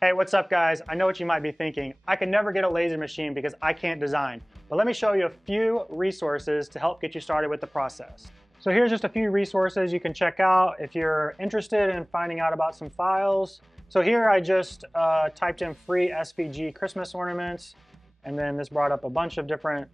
Hey, what's up guys? I know what you might be thinking. I can never get a laser machine because I can't design. But let me show you a few resources to help get you started with the process. So here's just a few resources you can check out if you're interested in finding out about some files. So here I just uh, typed in free SVG Christmas ornaments, and then this brought up a bunch of different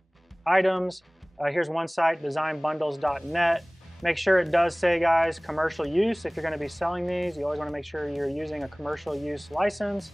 items. Uh, here's one site, designbundles.net. Make sure it does say, guys, commercial use. If you're gonna be selling these, you always wanna make sure you're using a commercial use license.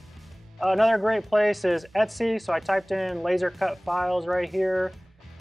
Another great place is Etsy. So I typed in laser cut files right here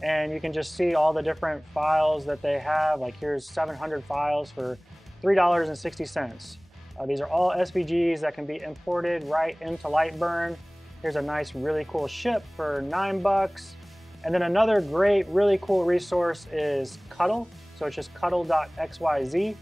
and you can just see all the different files that they have. Like here's 700 files for $3.60. Uh, these are all SVGs that can be imported right into Lightburn. Here's a nice, really cool ship for nine bucks. And then another great, really cool resource is Cuttle. So it's just cuttle.xyz.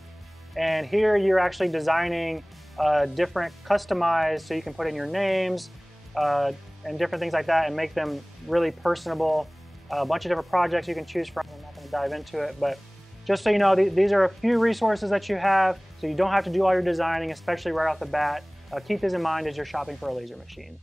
And here you're actually designing uh, different customized, so you can put in your names uh, and different things like that and make them really personable. a bunch of different projects you can choose from. I'm not to dive into it, but just so you know, th these are a few resources that you have, so you don't have to do all your designing, especially right off the bat. Uh, keep this in mind as you're shopping for a laser machine.